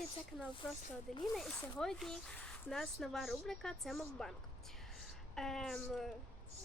Привіт, це канал Просто Аделіна і сьогодні в нас нова рубрика це Мокбанк. Ем,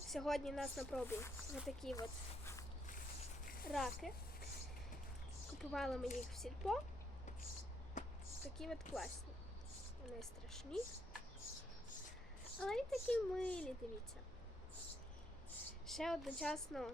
сьогодні у нас на пробі отакі от раки. Купували ми їх в сільпо. Такі от класні. Вони страшні. Але і такі милі, дивіться. Ще одночасно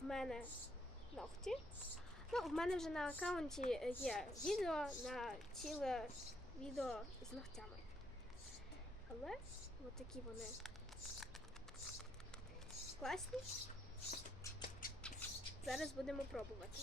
в мене ногті. Ну, в мене вже на аккаунті є відео на ціле відео з ногтями. Але от вони класні. Зараз будемо пробувати.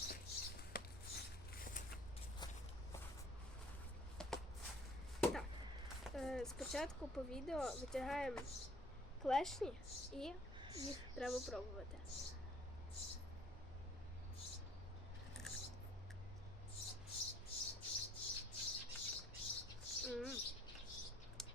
Так, е, спочатку по відео витягаємо клешні і їх треба пробувати.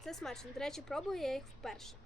Це смачно. До речі, пробую я їх вперше.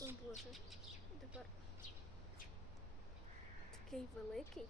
О боже. Тепер такий великий.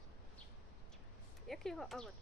Як його? А от.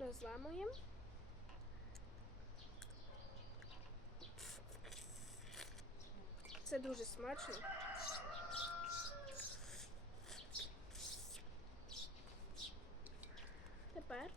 Розламуємо. Це дуже смачно. Тепер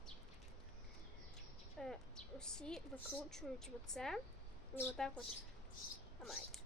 е, усі викручують оце і отак от ламають.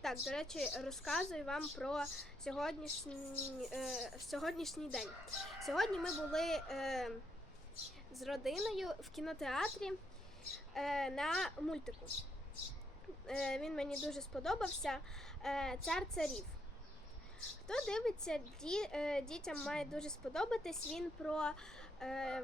Так, до речі, розказую вам про сьогоднішній, е, сьогоднішній день. Сьогодні ми були е, з родиною в кінотеатрі е, на мультику. Е, він мені дуже сподобався. Е, Цар царів. Хто дивиться, ді, е, дітям має дуже сподобатись. Він про е,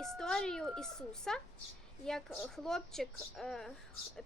історію Ісуса. Як хлопчик, е,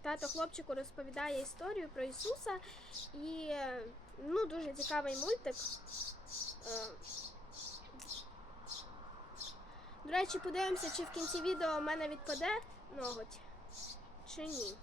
тато хлопчику розповідає історію про Ісуса, і е, ну, дуже цікавий мультик. Е, До речі, подивимося, чи в кінці відео в мене відпаде ноготь, чи ні.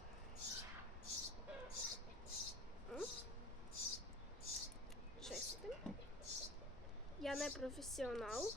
Я не професіонал,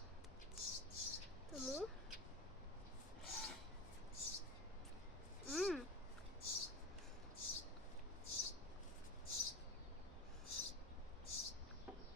тому. М.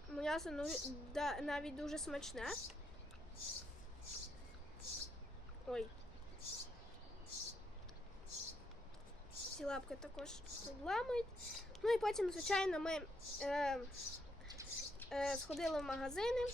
М'ясо ну, да, навіть дуже смачне. Ой. Ці лапки також ламають. Ну і потім, звичайно, ми е, сходили в магазини,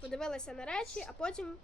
подивилися на речі, а потім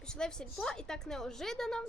пішли в сільпо і так неожиданно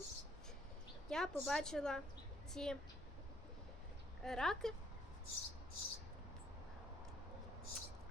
я побачила ці е, раки.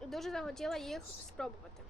І дуже захотіла їх спробувати.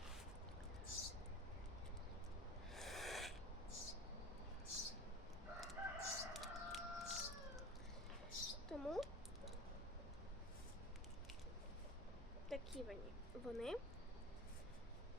Тому такі вони.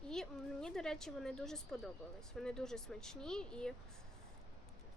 І мені, до речі, вони дуже сподобались. Вони дуже смачні і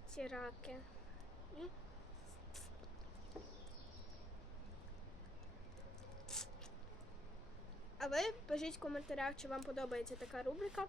ці раки. А ви пишіть в коментарях, чи вам подобається така рубрика.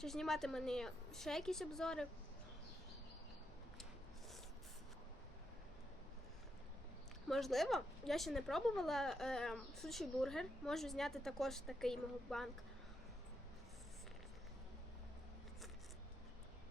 Чи знімати мені ще якісь обзори. Можливо, я ще не пробувала е, суші бургер. Можу зняти також такий мукбанк.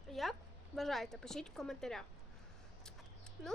Як бажаєте, пишіть в коментарях. Ну,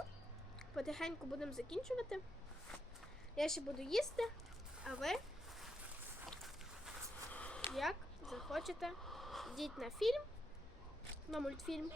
потихеньку будемо закінчувати. Я ще буду їсти, а ви, як захочете, йдіть на фільм, на мультфільм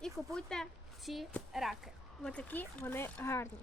і купуйте ці раки. Ось такі вони гарні.